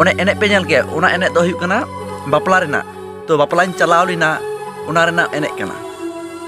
onak enek penyal ke onak enak tu hiu kena bapla rena. Tu bapla lain celau lina onak rena enak kena.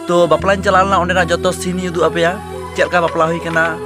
Tu bapla lain celau lina sini itu apa ya? Cek kah bapla hui kena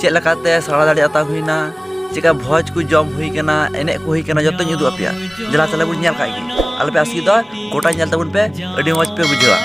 cek lekat teh salah dari atahu hui na cek kah buah cuku jom hui kena enak kuh kena jatuh itu apa ya? Jelas jelas pun nyal kaki alpe asli tu kota nyal tu pun pe ada yang pe bujua.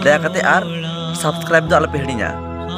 Daya kat ar subscribe tu alpe hari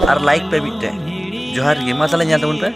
ar like pe bintang Johar, gimana salahnya teman-teman?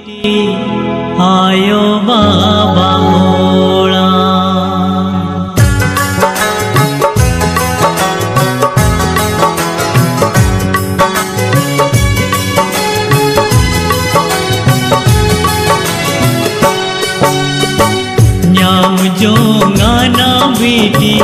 जो गाना बेटी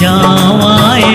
जावाए।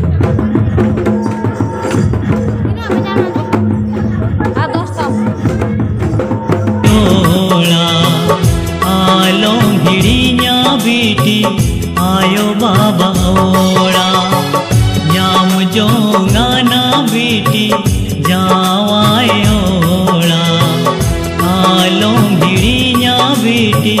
വീട്ടിൽ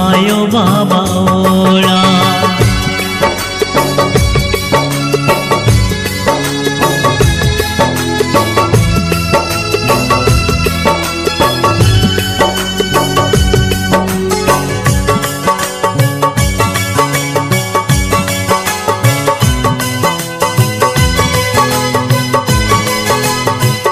ആയോ ബാബാവോ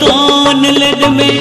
तोन लद में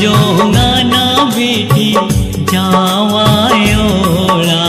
जो गाना बेटी जावायोड़ा।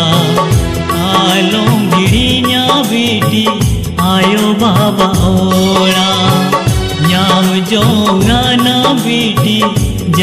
आलो जोगना विटी जोरा आलोङ्गिया बीटी जो गाना बेटी ज